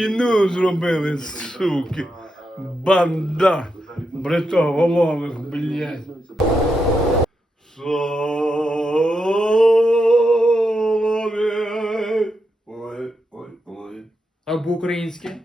війну зробили, суки. Банда бритоголових, блядь. Соловей. Ой, ой, ой. Або українське.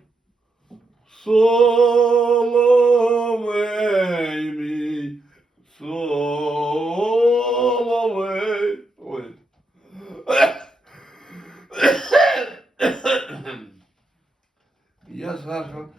Соловей Я,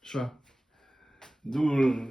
Що? дуже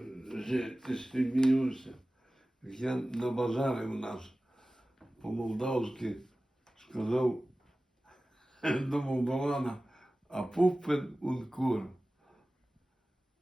стремився. Я на базарі у нас по-молдавськи сказав до молдавана, а пупен он кур.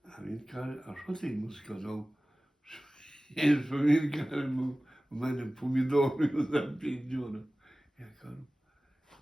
А він каже, а що ти йому сказав? Що він каже, ну, в мене помідорів за півдюра. Я кажу,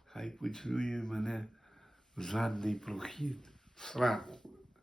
хай поцілує мене задній прохід, сраку.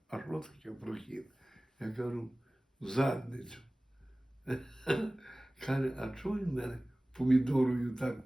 А що таке прохід? Я кажу, задницю. Каже, а чого він мене помідорою так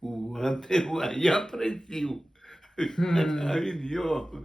угатив, а я присів. А він його.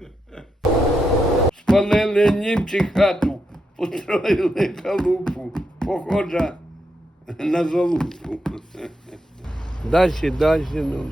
Спалили німці хату, построїли халупу, похожа на залупу. Далі, далі, ну.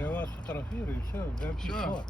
Вже вас фотографірую, все, вже пішло.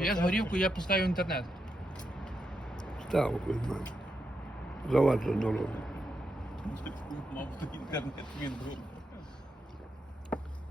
Я з горівку, я поставив інтернет. Ставку мене. За вашу дорогу. Мабуть, інтернет він був.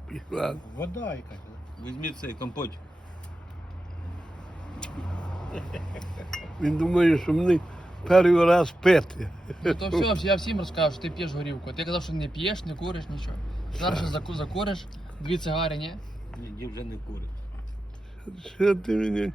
Пішла. Вода якась. Візьміть цей компот. Він думає, що мені перший раз пити. Ну, то все, я всім розказав, що ти п'єш горівку. Ти казав, що не п'єш, не куриш, нічого. Зараз ще заку- закуриш, дві цигари, ні? Ні, ні, вже не курить. Що ти мені?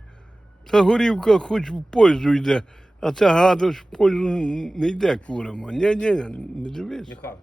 Та горівка хоч в пользу йде, а ця гада ж в пользу не йде куримо. Ні, ні, не дивись. Михайло.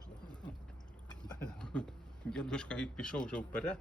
Дідушка пішов вже вперед.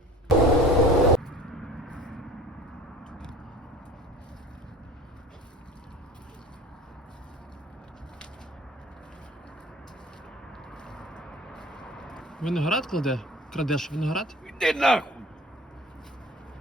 Виноград кладе? Крадеш виноград? Іди нахуй.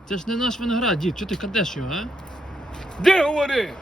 Це ж не наш виноград, дід, чого ти крадеш його, а? Де говори?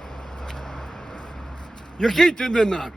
Який ти не наш?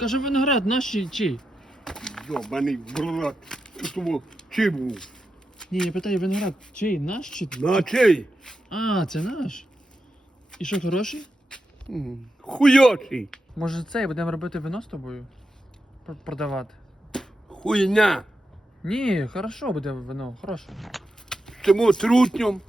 Каже, виноград наш чи чий? Йобаний брат. Тому чи був? Ні, я питаю, виноград чий? Наш чи? На чий? А, це наш. І що, хороший? М, Хуйочий. Може цей будемо робити вино з тобою? Продавати. Хуйня. Ні, хорошо буде вино, хороше. Тому трутнем.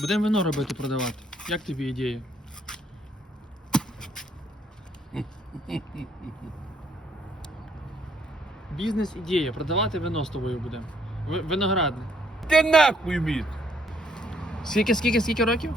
Будемо вино робити продавати. Як тобі ідея? Бізнес ідея, продавати вино з тобою будемо. Ви- Виноградне. Ти нахуй від. Скільки, скільки, скільки років?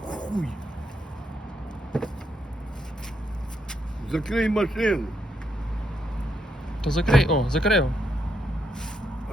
Хуй. Закрий машину. То закрий. О, закрив.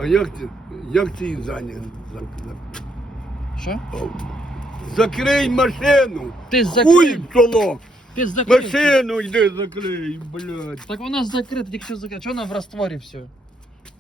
А як ти, як ти її зайняв? За- за- Що? Закрий машину! Ти Хуй закрив. в чоло! Ти закрив. Машину йди закрий, блядь. Так вона закрита, тільки що закрита. Чого вона в растворі все?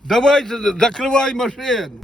Давай за- закривай машину.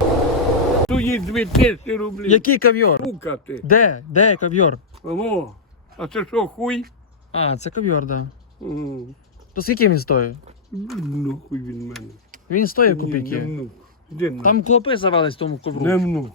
Тут є дві тисячі рублів. Який ковьор? Сука ти. Де? Де ковьор? Алло, а це що, хуй? А, це ковьор, да. М, То скільки він стоїть? Ну, хуй він мене. Він стоїть Ні, Не копійки. внук. Іди нахуй. Там клопи завелись в тому ковру. Не внук.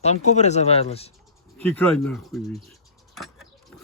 Там коври завелись. Тікай нахуй від.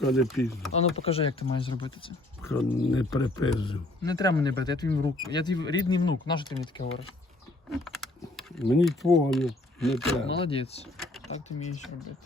Поки не пізно. А ну покажи, як ти маєш зробити це. Поки не припизив. Не треба мене бити, я твій внук. Я твій рідний внук. Нащо ти мені таке говориш? Мені твого не, не треба. Молодець. Так ти вмієш робити.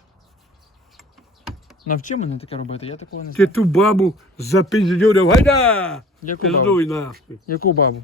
Навчи мене таке робити, я такого не Ти знаю. ту бабу запіздюрив. Гайда! Яку бабу? Пиздуй нахуй. Яку бабу?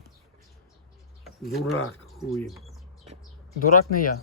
Дурак хуй. Дурак не я.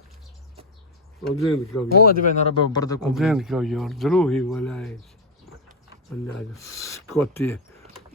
Один ков'яр. О, диви, наробив бардаку. Один ков'яр, другий валяється. Блядь, скоти.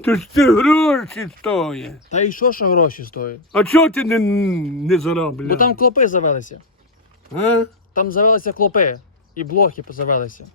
Ти ж ти гроші стоїть. Та і що, що гроші стоять? А чого ти не, не заробляєш? Бо там клопи завелися. А? Там завелися клопи. І блохи завелися.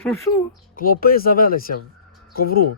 Що що? Клопи завелися в ковру.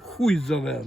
Хуй завели.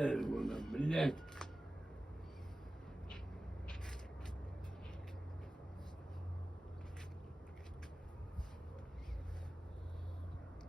Де вона, блядь?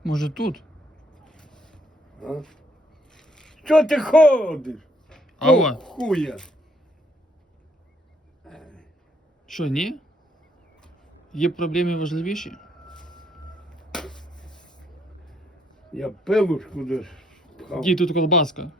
Може тут? А? Що ти ходиш? А О, о, хуя. що, ні? Є проблеми важливіші? Я пилушку десь. пхав. Ді тут колбаска.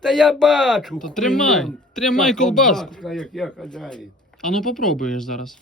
Та я бачу. Та тримай, вам. тримай Та колбаску. колбаска, як я хазяїн. А ну попробуєш зараз.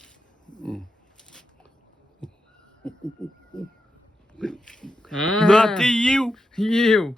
На ти їв? Їв.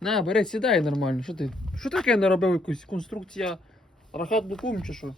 На, бери, сідай нормально. Що ти? Що таке наробив якусь конструкція рахат букум чи що?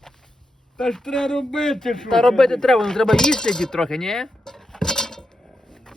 Та ж треба робити, що. Та робити треба. треба, ну треба їсти дід трохи, ні?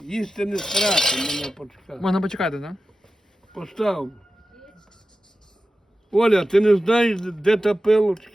Їсти не страшно, мене почекати. Можна почекати, так? Постав. Оля, ти не знаєш, де та пилочка?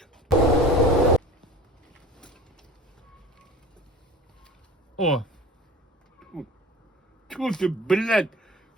О, Чу ти, блядь,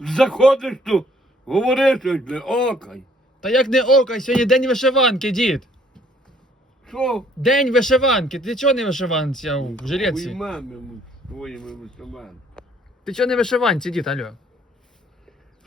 заходиш тут, говориш щось, блядь, окай. та як не ока, сьогодні день вишиванки, дід. Що? День вишиванки. Ти чого не вишиванці, а в Твої жилетці? мамі твоїми висилами. Ти чого не вишиванці, дід, алло?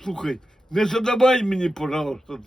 Слухай, не задавай мені, пожалуйста,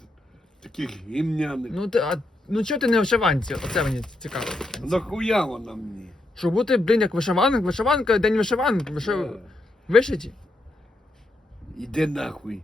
таких гімняних. Ну ти, а, ну чого ти не вишиванці? Оце мені цікаво. Нахуя вона мені? Щоб бути, блін, як вишиванок, вишиванка, день вишиванок, вишив... Е, вишиті. Іди нахуй.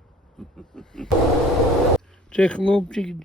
Це хлопчик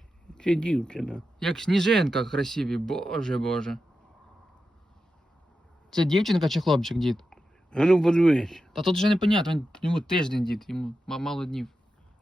чи дівчина? Як сніжинка красиві, боже боже. Це дівчинка чи хлопчик, дід? А ну подивись. Та тут вже непонятно, він йому тиждень дід, йому ма- мало днів.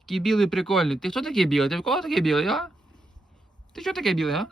Такий білий прикольний. Ти хто такий білий? Ти в кого такий білий, а? Ти що такий білий, а?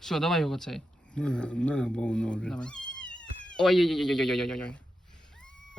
Все, давай його цей. На, на, бо воно вже. Давай. Ой-ой-ой-ой-ой-ой-ой.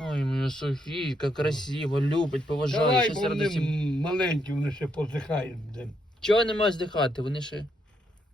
Ой, моя Софійка, красиво, любить, поважає. Давай, Щас бо вони радості- маленькі, вони ще позихають. де. Чого нема здихати? Вони ще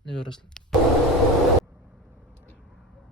не виросли.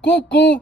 Ку-ку!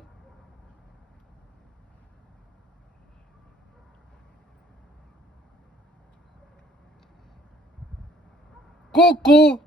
Ку-ку!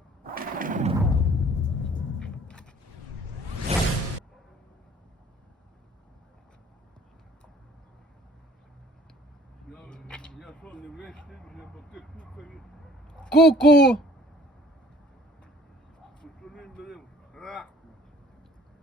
Ку-ку!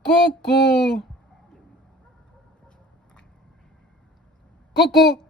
Ку-ку! Ку-ку!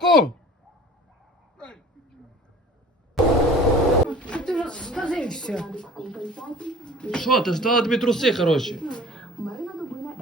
Ку-ку! Ти вже сказився. Що, ти ж дала тобі труси хороші?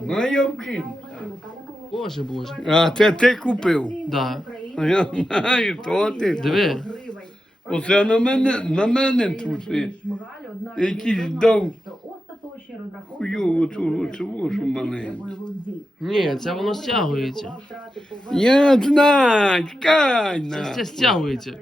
Ну, я вчив. Боже, боже. А це ти купив? Да. А я знаю, то ти. Диви. Оце на мене, на мене труси. Якийсь дав хую оцю оцю що маленьку. Ні, це воно стягується. Я знаю, чекай Це, на. це стягується.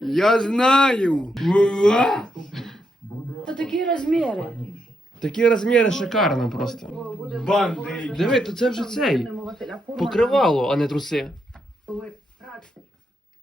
Я знаю. Та такі розміри. Такі розміри шикарно просто. Банди. Диви, то це вже цей. Покривало, а не труси.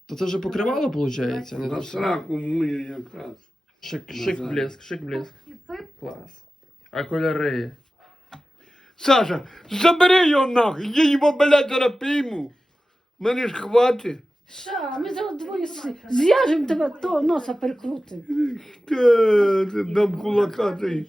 То це вже покривало, виходить, а не На труси. сраку мою якраз. Шик, шик блеск, шик блеск. Клас. А кольори. Саша, забери його нахуй, я його, блядь, зараз пійму. Мене ж хватить. Ша, ми зараз двоє си- зв'яжемо тебе, то носа перекрутимо. Та, ти дам кулака ти.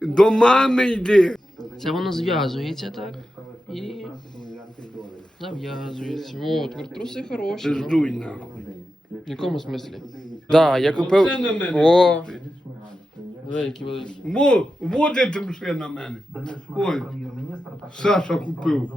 До мами йди. Це воно зв'язується так. І. Зав'язується. О, труси хороші. ну. Пиздуй нахуй. В якому смислі? Да, я купив. О, які великі. Во, води труси на мене. Ой, Саша купив.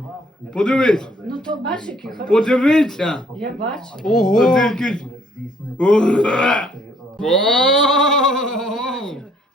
Подивись, Ну то бачиш, які хороші. подивися. Я бачу. Ого! ти якийсь...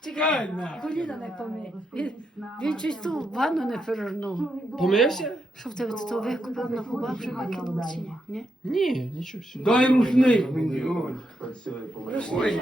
Тікай на. Коліна не помив. Він, він щось ту ванну не перевернув. Помився? Що в тебе тут викупив на губах, вже викинув чи ні? Ні? Ні, нічого все. Дай мені. ой. Ой.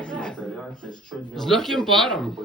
З легким паром.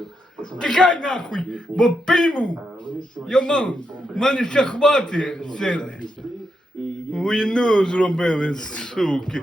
Тікай нахуй, бо пийму. Я мав, в мене ще хвати сили. Війну зробили, суки.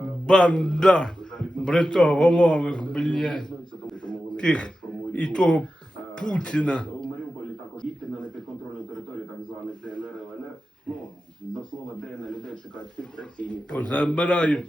Банда бритоголових, блядь. Тих і того Путіна. У Маріуполі також їдьте на непідконтрольну територію так званих ДНР, ЛНР. Ну, до слова, де на людей чекають фільтраційні. Позабирають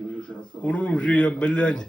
оружие, блядь,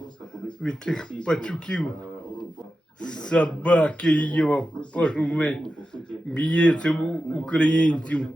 від тих пацюків. Собаки його пожмуть. Б'єте в українців,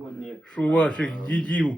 що ваших дідів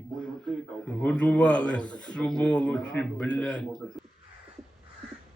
годували, сволочі, блядь.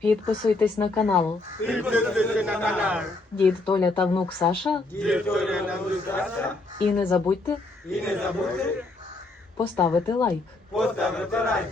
Підписуйтесь на канал. Підписуйтесь на канал. Дід Толя та внук Саша. Діє та внук Саша. І не забудьте. І не забудьте. Поставити лайк. Wana